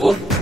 Oh.